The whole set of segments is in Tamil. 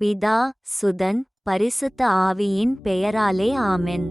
பிதா சுதன் பரிசுத்த ஆவியின் பெயராலே ஆமென்.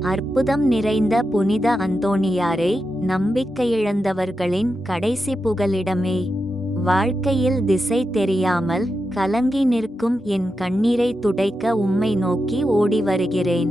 அற்புதம் நிறைந்த புனித அந்தோணியாரே நம்பிக்கையிழந்தவர்களின் கடைசி புகலிடமே. வாழ்க்கையில் திசை தெரியாமல் கலங்கி நிற்கும் என் கண்ணீரை துடைக்க உம்மை நோக்கி ஓடி வருகிறேன்.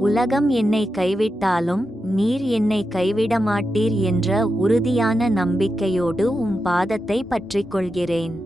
உலகம் என்னை கைவிட்டாலும் நீர் என்னை கைவிட மாட்டீர் என்ற உறுதியான நம்பிக்கையோடு உம் பாதத்தை பற்றிக் கொள்கிறேன்.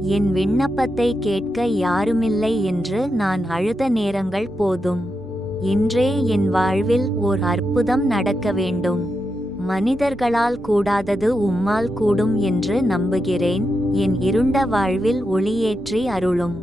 என் விண்ணப்பத்தை கேட்க யாருமில்லை என்று நான் அழுத நேரங்கள் போதும். இன்றே என் வாழ்வில் ஓர் அற்புதம் நடக்க வேண்டும். மனிதர்களால் கூடாதது உம்மால் கூடும் என்று நம்புகிறேன். என் இருண்ட வாழ்வில் ஒளியேற்றி அருளும்.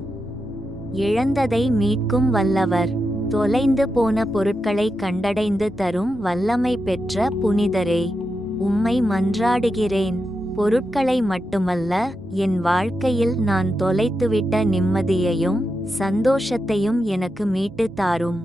இழந்ததை மீட்கும் வல்லவர். தொலைந்து போன பொருட்களை கண்டடைந்து தரும் வல்லமை பெற்ற புனிதரே. உம்மை மன்றாடுகிறேன். பொருட்களை மட்டுமல்ல என் வாழ்க்கையில் நான் தொலைத்துவிட்ட நிம்மதியையும் சந்தோஷத்தையும் எனக்கு மீட்டு தாரும்.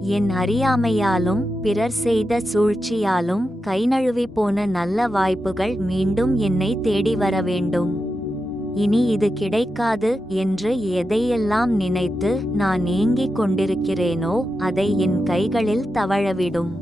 என் அறியாமையாலும் பிறர் செய்த சூழ்ச்சியாலும் கைநழுவி போன நல்ல வாய்ப்புகள் மீண்டும் என்னை தேடி வர வேண்டும். இனி இது கிடைக்காது என்று எதையெல்லாம் நினைத்து நான் ஏங்கிக் கொண்டிருக்கிறேனோ அதை என் கைகளில் தவழவிடும்.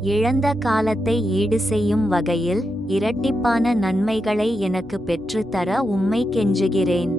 இழந்த காலத்தை ஈடு செய்யும் வகையில் இரட்டிப்பான நன்மைகளை எனக்கு பெற்றுத்தர உம்மை கெஞ்சுகிறேன்.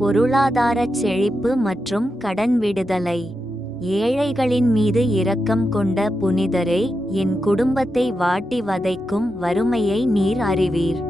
பொருளாதாரச் செழிப்பு மற்றும் கடன் விடுதலை. ஏழைகளின் மீது இரக்கம் கொண்ட புனிதரே என் குடும்பத்தை வாட்டி வதைக்கும் வறுமையை நீர் அறிவீர்.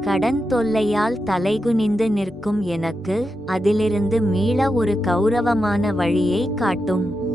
கடன் தொல்லையால் தலைகுனிந்து நிற்கும் எனக்கு அதிலிருந்து மீள ஒரு கௌரவமான வழியை காட்டும்.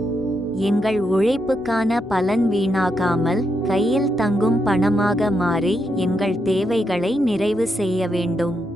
எங்கள் உழைப்புக்கான பலன் வீணாகாமல் கையில் தங்கும் பணமாக மாறி எங்கள் தேவைகளை நிறைவு செய்ய வேண்டும்.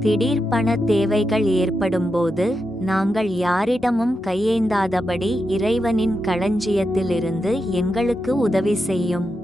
திடீர் பண தேவைகள் ஏற்படும்போது நாங்கள் யாரிடமும் கையேந்தாதபடி இறைவனின் களஞ்சியத்திலிருந்து எங்களுக்கு உதவி செய்யும்.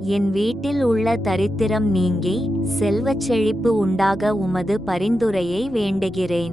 என் வீட்டில் உள்ள தரித்திரம் நீங்கி செல்வச் செழிப்பு உண்டாக உமது பரிந்துரையை வேண்டுகிறேன்.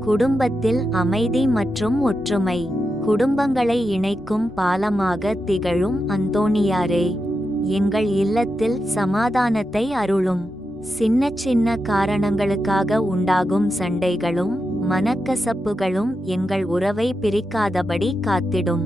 குடும்பத்தில் அமைதி மற்றும் ஒற்றுமை. குடும்பங்களை இணைக்கும் பாலமாக திகழும் அந்தோணியாரே எங்கள் இல்லத்தில் சமாதானத்தை அருளும். சின்ன சின்ன காரணங்களுக்காக உண்டாகும் சண்டைகளும் மனக்கசப்புகளும் எங்கள் உறவை பிரிக்காதபடி காத்திடும்.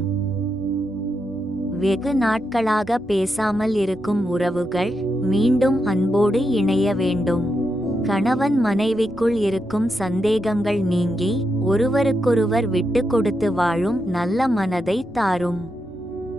வெகு நாட்களாக பேசாமல் இருக்கும் உறவுகள் மீண்டும் அன்போடு இணைய வேண்டும். கணவன் மனைவிக்குள் இருக்கும் சந்தேகங்கள் நீங்கி ஒருவருக்கொருவர் விட்டு கொடுத்து வாழும் நல்ல மனதை தாரும்.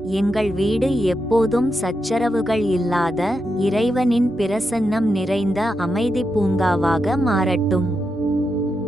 எங்கள் வீடு எப்போதும் சச்சரவுகள் இல்லாத இறைவனின் பிரசன்னம் நிறைந்த அமைதி பூங்காவாக மாறட்டும்.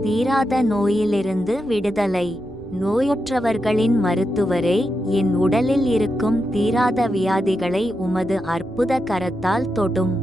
தீராத நோயிலிருந்து விடுதலை. நோயுற்றவர்களின் மருத்துவரே என் உடலில் இருக்கும் தீராத வியாதிகளை உமது அற்புத கரத்தால் தொடும்.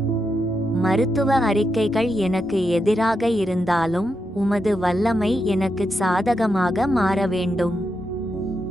மருத்துவ அறிக்கைகள் எனக்கு எதிராக இருந்தாலும் உமது வல்லமை எனக்கு சாதகமாக மாற வேண்டும்.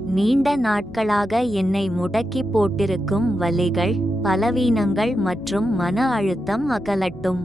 நீண்ட நாட்களாக என்னை முடக்கி போட்டிருக்கும் வலிகள் பலவீனங்கள் மற்றும் மன அழுத்தம் அகலட்டும்.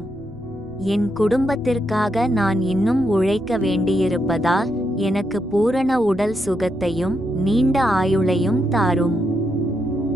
என் குடும்பத்திற்காக நான் இன்னும் உழைக்க வேண்டியிருப்பதால் எனக்கு பூரண உடல் சுகத்தையும் நீண்ட ஆயுளையும் தாரும்.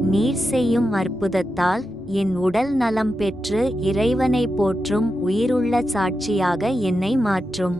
நீர் செய்யும் அற்புதத்தால் என் உடல் நலம் பெற்று இறைவனை போற்றும் உயிருள்ள சாட்சியாக என்னை மாற்றும்.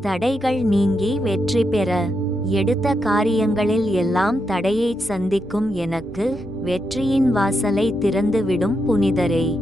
தடைகள் நீங்கி வெற்றி பெற எடுத்த காரியங்களில் எல்லாம் தடையை சந்திக்கும் எனக்கு வெற்றியின் வாசலை திறந்துவிடும் புனிதரே.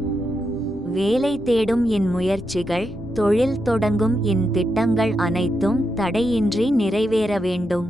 வேலை தேடும் என் முயற்சிகள் தொழில் தொடங்கும் என் திட்டங்கள் அனைத்தும் தடையின்றி நிறைவேற வேண்டும்.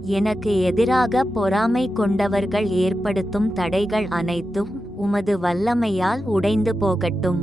எனக்கு எதிராக பொறாமை கொண்டவர்கள் ஏற்படுத்தும் தடைகள் அனைத்தும் உமது வல்லமையால் உடைந்து போகட்டும்.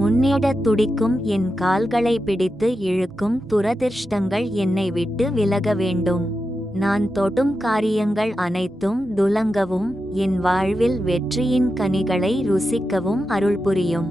முன்னேட துடிக்கும் என் கால்களை பிடித்து இழுக்கும் துரதிர்ஷ்டங்கள் என்னை விட்டு விலக வேண்டும். நான் தொடும் காரியங்கள் அனைத்தும் துலங்கவும் என் வாழ்வில் வெற்றியின் கனிகளை ருசிக்கவும் அருள் புரியும்.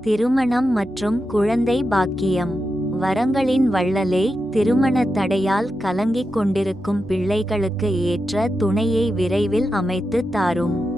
திருமணம் மற்றும் குழந்தை பாக்கியம். வரங்களின் வள்ளலே திருமண தடையால் கலங்கிக் கொண்டிருக்கும் பிள்ளைகளுக்கு ஏற்ற துணையை விரைவில் அமைத்து தாரும்.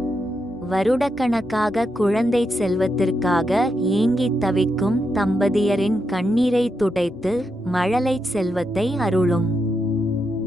வருடக்கணக்காக குழந்தை செல்வத்திற்காக ஏங்கித் தவிக்கும் தம்பதியரின் கண்ணீரை துடைத்து மழலை செல்வத்தை அருளும்.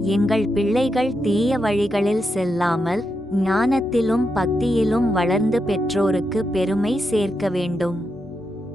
எங்கள் பிள்ளைகள் தீய வழிகளில் செல்லாமல் ஞானத்திலும் பக்தியிலும் வளர்ந்து பெற்றோருக்கு பெருமை சேர்க்க வேண்டும்.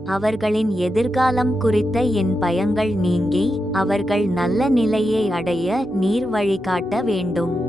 அவர்களின் எதிர்காலம் குறித்த என் பயங்கள் நீங்கி அவர்கள் நல்ல நிலையை அடைய நீர் வழிகாட்ட வேண்டும்.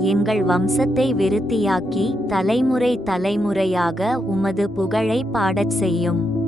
எங்கள் வம்சத்தை விருத்தியாக்கி தலைமுறை தலைமுறையாக உமது புகழை பாடச் செய்யும்.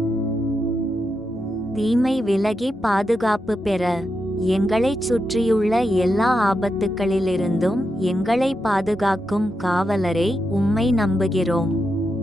தீமை விலகி பாதுகாப்பு பெற எங்களைச் சுற்றியுள்ள எல்லா ஆபத்துக்களிலிருந்தும் எங்களை பாதுகாக்கும் காவலரை உம்மை நம்புகிறோம்.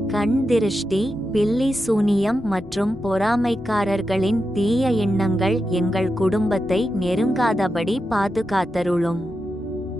கண் திருஷ்டி பில்லி சூனியம் மற்றும் பொறாமைக்காரர்களின் தீய எண்ணங்கள் எங்கள் குடும்பத்தை நெருங்காதபடி பாதுகாத்தருளும்.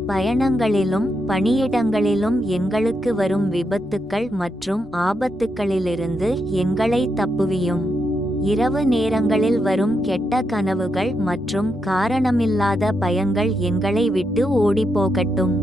பயணங்களிலும் பணியிடங்களிலும் எங்களுக்கு வரும் விபத்துக்கள் மற்றும் ஆபத்துக்களிலிருந்து எங்களை தப்புவியும். இரவு நேரங்களில் வரும் கெட்ட கனவுகள் மற்றும் காரணமில்லாத பயங்கள் எங்களை விட்டு ஓடிப்போகட்டும்.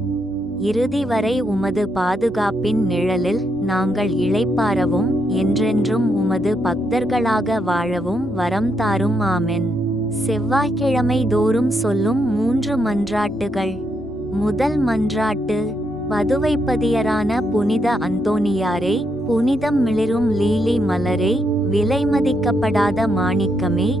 இறுதி வரை உமது பாதுகாப்பின் நிழலில் நாங்கள் இழைப்பாரவும் என்றென்றும் உமது பக்தர்களாக வாழவும் வரம் தாரும். ஆமென். செவ்வாய்க்கிழமை தோறும் சொல்லும் மூன்று மன்றாட்டுகள். முதல் மன்றாட்டு பதுவைப்பதியரான புனித அந்தோனியாரை புனிதம் மிளிரும் லீலி மலரே விலைமதிக்கப்படாத மாணிக்கமே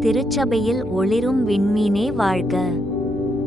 திருச்சபையில் ஒளிரும் விண்மீனே வாழ்க.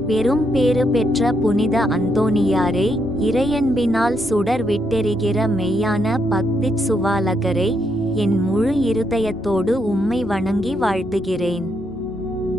பெரும் பேறு பெற்ற புனித அந்தோனியாரை இறையன்பினால் சுடர் விட்டெறிகிற மெய்யான பக்தி சுவாலகரை என் முழு இருதயத்தோடு உம்மை வணங்கி வாழ்த்துகிறேன்.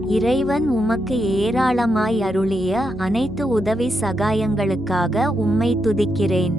இறைவன் உமக்கு ஏராளமாய் அருளிய அனைத்து உதவி சகாயங்களுக்காக உம்மை துதிக்கிறேன்.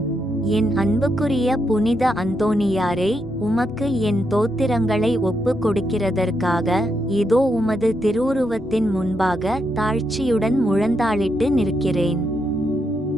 என் அன்புக்குரிய புனித அந்தோனியாரே உமக்கு என் தோத்திரங்களை ஒப்பு கொடுக்கிறதற்காக இதோ உமது திருவுருவத்தின் முன்பாக தாழ்ச்சியுடன் முழந்தாளிட்டு நிற்கிறேன்.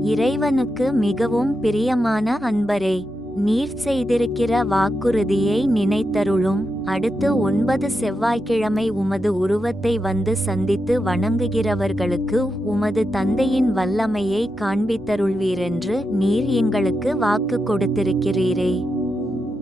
இறைவனுக்கு மிகவும் பிரியமான அன்பரே நீர் செய்திருக்கிற வாக்குறுதியை நினைத்தருளும். அடுத்து ஒன்பது செவ்வாய்க்கிழமை உமது உருவத்தை வந்து சந்தித்து வணங்குகிறவர்களுக்கு உமது தந்தையின் வல்லமையை காண்பித்தருள்வீரென்று நீர் எங்களுக்கு வாக்கு கொடுத்திருக்கிறீரே.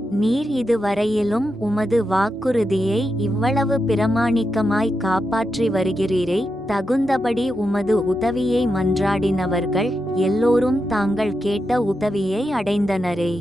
நீர் இதுவரையிலும் உமது வாக்குறுதியை இவ்வளவு பிரமாணிக்கமாய் காப்பாற்றி வருகிறீரே. தகுந்தபடி உமது உதவியை மன்றாடினவர்கள் எல்லோரும் தாங்கள் கேட்ட உதவியை அடைந்தனரே.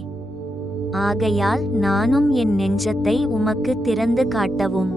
ஆகையால் நானும் என் நெஞ்சத்தை உமக்கு திறந்து காட்டவும்.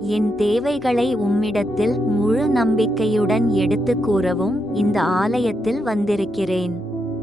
என் தேவைகளை உம்மிடத்தில் முழு நம்பிக்கையுடன் எடுத்து கூறவும் இந்த ஆலயத்தில் வந்திருக்கிறேன்.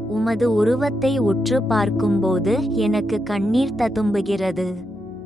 உமது உருவத்தை உற்று பார்க்கும்போது எனக்கு கண்ணீர் ததும்புகிறது.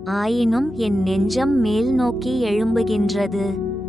ஆயினும் என் நெஞ்சம் மேல் நோக்கி எழும்புகின்றது.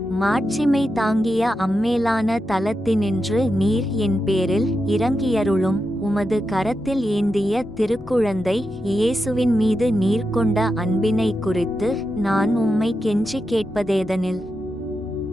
மாட்சிமை தாங்கிய அம்மேலான தலத்தினின்று நீர் என் பேரில் இறங்கியருளும். உமது கரத்தில் ஏந்திய திருக்குழந்தை இயேசுவின் மீது நீர் கொண்ட அன்பினை குறித்து நான் உம்மை கெஞ்சி கேட்பதேதனில்.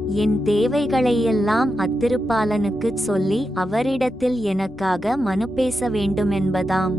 என் தேவைகளையெல்லாம் அத்திருப்பாலனுக்குச் சொல்லி அவரிடத்தில் எனக்காக மனு பேச வேண்டுமென்பதாம்.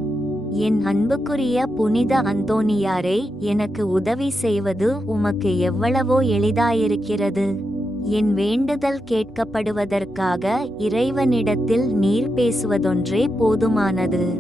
என் அன்புக்குரிய புனித அந்தோனியாரே எனக்கு உதவி செய்வது உமக்கு எவ்வளவோ எளிதாயிருக்கிறது. என் வேண்டுதல் கேட்கப்படுவதற்காக இறைவனிடத்தில் நீர் பேசுவதொன்றே போதுமானது.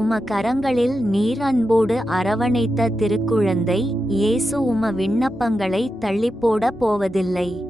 உம கரங்களில் நீர் அன்போடு அரவணைத்த திருக்குழந்தை இயேசு உம விண்ணப்பங்களை தள்ளிப்போட போவதில்லை.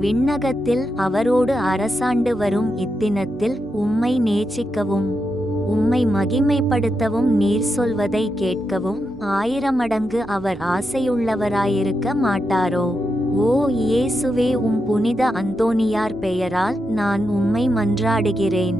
விண்ணகத்தில் அவரோடு அரசாண்டு வரும் இத்தினத்தில் உம்மை நேசிக்கவும் உம்மை மகிமைப்படுத்தவும் நீர் சொல்வதை கேட்கவும் ஆயிரமடங்கு அவர் ஆசையுள்ளவராயிருக்க மாட்டாரோ? ஓ இயேசுவே உம் புனித அந்தோனியார் பெயரால் நான் உம்மை மன்றாடுகிறேன்.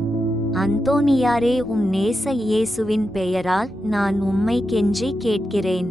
அந்தோனியாரே உம் நேச இயேசுவின் பெயரால் நான் உம்மை கெஞ்சி கேட்கிறேன்.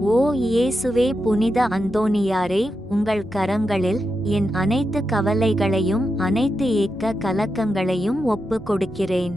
ஓ இயேசுவே புனித அந்தோனியாரே உங்கள் கரங்களில் என் அனைத்து கவலைகளையும் அனைத்து ஏக்க கலக்கங்களையும் ஒப்பு கொடுக்கிறேன்.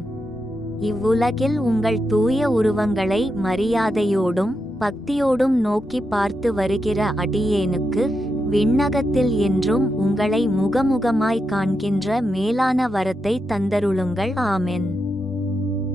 இவ்வுலகில் உங்கள் தூய உருவங்களை மரியாதையோடும் பக்தியோடும் நோக்கி பார்த்து வருகிற அடியேனுக்கு விண்ணகத்தில் என்றும் உங்களை முகமுகமாய் காண்கின்ற மேலான வரத்தை தந்தருளுங்கள். ஆமென்.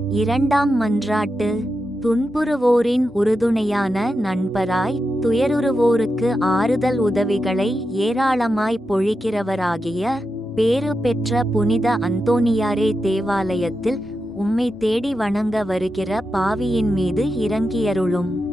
இரண்டாம் மன்றாட்டு. துன்புறுவோரின் உறுதுணையான நண்பராய் துயருருவோருக்கு ஆறுதல் உதவிகளை ஏராளமாய் பொழிக்கிறவராகிய பேறு பெற்ற புனித அந்தோனியாரே தேவாலயத்தில் உம்மை தேடி வணங்க வருகிற பாவியின் மீது இறங்கியருளும்.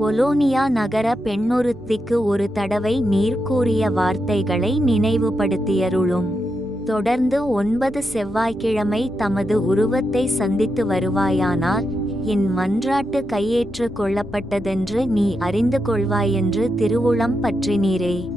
பொலோனியா நகர பெண்ணொருத்திக்கு ஒரு தடவை நீர் கூறிய வார்த்தைகளை நினைவுபடுத்தியருளும். தொடர்ந்து ஒன்பது செவ்வாய்க்கிழமை தமது உருவத்தை சந்தித்து வருவாயானால் என் மன்றாட்டு கையேற்று கொள்ளப்பட்டதென்று நீ அறிந்து கொள்வாயென்று திருவுளம் பற்றினீரே.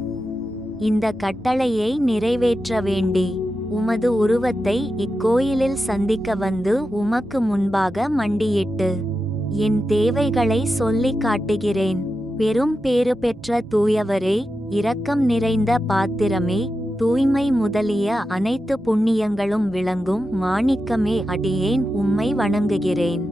இந்த கட்டளையை நிறைவேற்ற வேண்டி உமது உருவத்தை இக்கோயிலில் சந்திக்க வந்து உமக்கு முன்பாக மண்டியிட்டு என் தேவைகளை சொல்லிக் காட்டுகிறேன். பெரும் பேறு பெற்ற தூயவரே இரக்கம் நிறைந்த பாத்திரமே தூய்மை முதலிய அனைத்து புண்ணியங்களும் விளங்கும் மாணிக்கமே அடியேன் உம்மை வணங்குகிறேன்.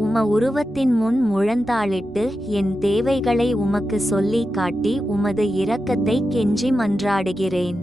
உம உருவத்தின் முன் முழந்தாளிட்டு என் தேவைகளை உமக்கு சொல்லி காட்டி உமது இரக்கத்தை கெஞ்சி மன்றாடுகிறேன்.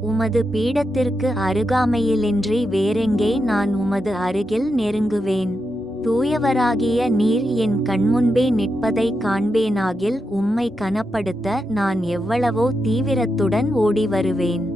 உமது பீடத்திற்கு அருகாமையிலின்றி வேறெங்கே நான் உமது அருகில் நெருங்குவேன். தூயவராகிய நீர் என் கண்முன்பே நிற்பதை காண்பேனாகில் உம்மை கனப்படுத்த நான் எவ்வளவோ தீவிரத்துடன் ஓடி வருவேன்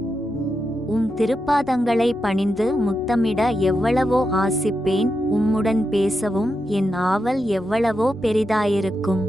உம் திருப்பாதங்களை பணிந்து முத்தமிட எவ்வளவோ ஆசிப்பேன் உம்முடன் பேசவும் என் ஆவல் எவ்வளவோ பெரிதாயிருக்கும்.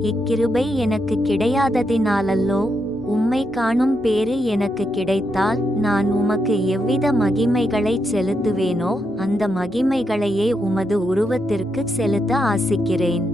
இக்கிருபை எனக்கு கிடையாததினாலல்லோ உம்மை காணும் பேறு எனக்கு கிடைத்தால் நான் உமக்கு எவ்வித மகிமைகளைச் செலுத்துவேனோ அந்த மகிமைகளையே உமது உருவத்திற்கு செலுத்த ஆசிக்கிறேன்.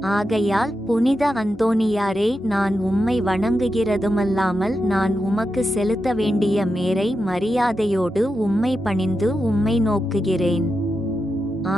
ஆகையால் புனித அந்தோனியாரே நான் உம்மை வணங்குகிறதுமல்லாமல் நான் உமக்கு செலுத்த வேண்டிய மேரை மரியாதையோடு உம்மை பணிந்து உம்மை நோக்குகிறேன்.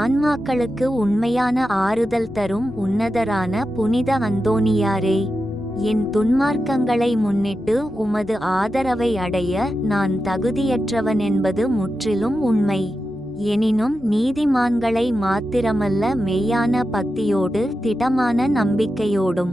ஆன்மாக்களுக்கு உண்மையான ஆறுதல் தரும் உன்னதரான புனித அந்தோனியாரே. என் துன்மார்க்கங்களை முன்னிட்டு உமது ஆதரவை அடைய நான் தகுதியற்றவன் என்பது முற்றிலும் உண்மை. எனினும் நீதிமான்களை மாத்திரமல்ல மெய்யான பக்தியோடு திடமான நம்பிக்கையோடும்.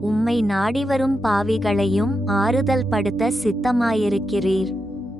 உம்மை நாடிவரும் பாவிகளையும் ஆறுதல் படுத்த சித்தமாயிருக்கிறீர்.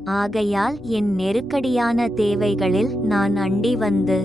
ஆகையால் என் நெருக்கடியான தேவைகளில் நான் அண்டி வந்து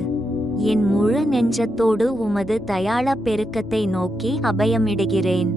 என் முழு நெஞ்சத்தோடு உமது தயாள பெருக்கத்தை நோக்கி அபயமிடுகிறேன்.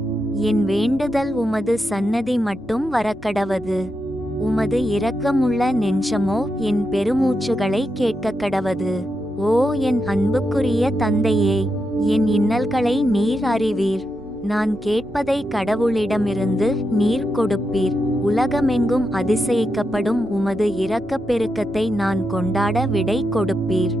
என் வேண்டுதல் உமது சன்னதி மட்டும் வரக்கடவது. உமது இரக்கமுள்ள நெஞ்சமோ என் பெருமூச்சுகளை கேட்க கடவது ஓ என் அன்புக்குரிய தந்தையே என் இன்னல்களை நீர் அறிவீர். நான் கேட்பதை கடவுளிடமிருந்து நீர் கொடுப்பீர். உலகமெங்கும் அதிசயிக்கப்படும் உமது இரக்கப் பெருக்கத்தை நான் கொண்டாட விடை கொடுப்பீர்.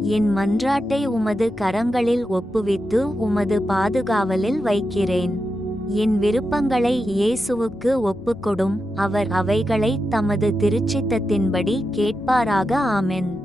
என் மன்றாட்டை உமது கரங்களில் ஒப்புவித்து உமது பாதுகாவலில் வைக்கிறேன். என் விருப்பங்களை இயேசுவுக்கு ஒப்புக்கொடும். அவர் அவைகளை தமது திருச்சித்தத்தின்படி கேட்பாராக ஆமென்.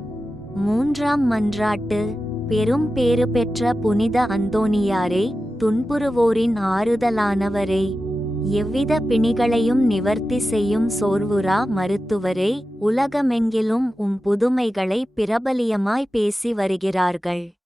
மூன்றாம் மன்றாட்டு பெரும் பேறு பெற்ற புனித அந்தோனியாரே துன்புறுவோரின் ஆறுதலானவரே எவ்வித பிணிகளையும் நிவர்த்தி செய்யும் சோர்வுரா மருத்துவரே உலகமெங்கிலும் உம் புதுமைகளை பிரபலியமாய் பேசி வருகிறார்கள்.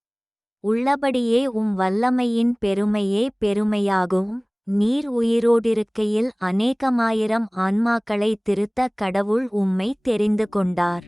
உள்ளபடியே உம் வல்லமையின் பெருமையே பெருமையாகும். நீர் உயிரோடிருக்கையில் அநேகமாயிரம் ஆன்மாக்களை திருத்த கடவுள் உம்மை தெரிந்து கொண்டார்.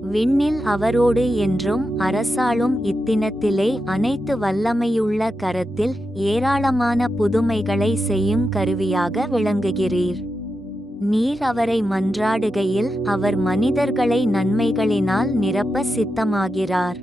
விண்ணில் அவரோடு என்றும் அரசாளும் இத்தினத்திலே அனைத்து வல்லமையுள்ள கரத்தில் ஏராளமான புதுமைகளை செய்யும் கருவியாக விளங்குகிறீர். நீர் அவரை மன்றாடுகையில் அவர் மனிதர்களை நன்மைகளினால் நிரப்ப சித்தமாகிறார்.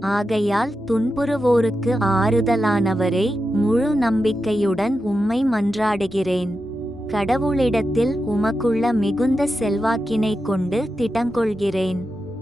ஆகையால் துன்புறுவோருக்கு ஆறுதலானவரே முழு நம்பிக்கையுடன் உம்மை மன்றாடுகிறேன். கடவுளிடத்தில் உமக்குள்ள மிகுந்த செல்வாக்கினை கொண்டு திட்டங்கொள்கிறேன்.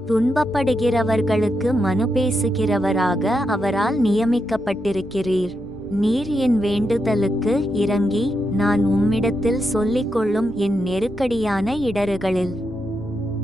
துன்பப்படுகிறவர்களுக்கு மனு பேசுகிறவராக அவரால் நியமிக்கப்பட்டிருக்கிறீர். நீர் என் வேண்டுதலுக்கு இறங்கி நான் உம்மிடத்தில் சொல்லிக்கொள்ளும் என் நெருக்கடியான இடறுகளில்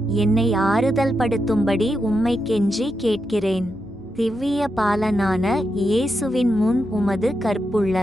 என்னை ஆறுதல் படுத்தும்படி உம்மை கெஞ்சி கேட்கிறேன். திவ்விய பாலனான இயேசுவின் முன் உமது கற்புள்ள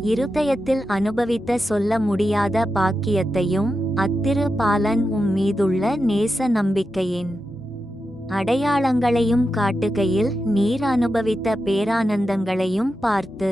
இருதயத்தில் அனுபவித்த சொல்ல முடியாத பாக்கியத்தையும் அத்திரு பாலன் உம் மீதுள்ள நேச நம்பிக்கையின் அடையாளங்களையும் காட்டுகையில் நீர் அனுபவித்த பேரானந்தங்களையும் பார்த்து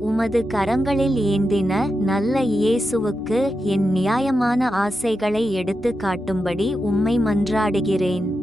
உமது கரங்களில் ஏந்தின நல்ல இயேசுவுக்கு என் நியாயமான ஆசைகளை எடுத்து காட்டும்படி உம்மை மன்றாடுகிறேன்.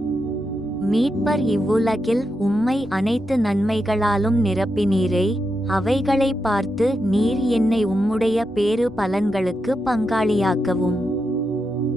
மீட்பர் இவ்வுலகில் உம்மை அனைத்து நன்மைகளாலும் நிரப்பினீரே அவைகளை பார்த்து நீர் என்னை உம்முடைய பேறு பலன்களுக்கு பங்காளியாக்கவும்.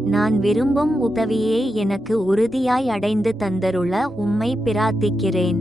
நான் விரும்பும் உதவியை எனக்கு உறுதியாய் அடைந்து தந்தருள உம்மை பிரார்த்திக்கிறேன்.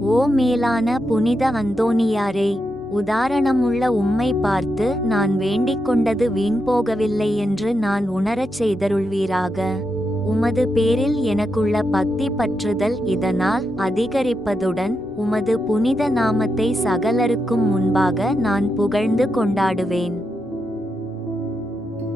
ஓ மேலான புனித அந்தோனியாரே உதாரணமுள்ள உம்மை பார்த்து நான் வேண்டிக் கொண்டது வீண் போகவில்லை என்று நான் உணரச் செய்தருள்வீராக. உமது பேரில் எனக்குள்ள பக்தி பற்றுதல் இதனால் அதிகரிப்பதுடன் உமது புனித நாமத்தை சகலருக்கும் முன்பாக நான் புகழ்ந்து கொண்டாடுவேன்.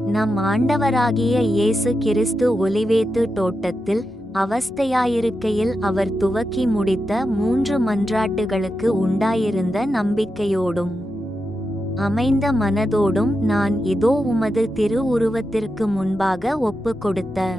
நம் ஆண்டவராகிய இயேசு கிறிஸ்து ஒலிவேத்து தோட்டத்தில் அவஸ்தையாயிருக்கையில் அவர் துவக்கி முடித்த மூன்று மன்றாட்டுகளுக்கு உண்டாயிருந்த நம்பிக்கையோடும் அமைந்த மனதோடும் நான் இதோ உமது திரு உருவத்திற்கு முன்பாக ஒப்பு கொடுத்த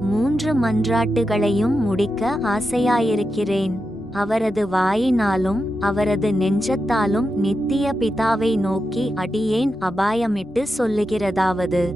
மூன்று மன்றாட்டுகளையும் முடிக்க ஆசையாயிருக்கிறேன். அவரது வாயினாலும் அவரது நெஞ்சத்தாலும் நித்திய பிதாவை நோக்கி அடியேன் அபாயமிட்டு சொல்லுகிறதாவது.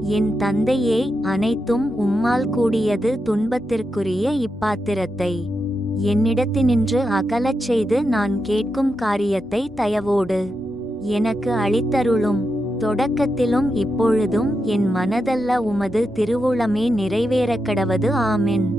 என் தந்தையே அனைத்தும் உம்மால் கூடியது துன்பத்திற்குரிய இப்பாத்திரத்தை. என்னிடத்தினின்று அகலச் செய்து நான் கேட்கும் காரியத்தை தயவோடு எனக்கு அளித்தருளும். தொடக்கத்திலும் இப்பொழுதும் என் மனதல்ல உமது திருவுளமே நிறைவேறக் கடவது. ஆமென்.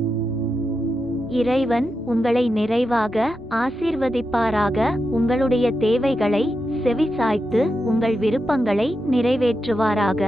இறைவன் உங்களை நிறைவாக ஆசீர்வதிப்பாராக. உங்களுடைய தேவைகளை செவிசாய்த்து உங்கள் விருப்பங்களை நிறைவேற்றுவாராக.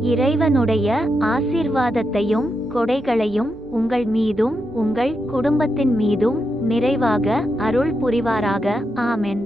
இறைவனுடைய ஆசீர்வாதத்தையும் கொடைகளையும் உங்கள் மீதும் உங்கள் குடும்பத்தின் மீதும் நிறைவாக அருள் புரிவாராக. ஆமென்.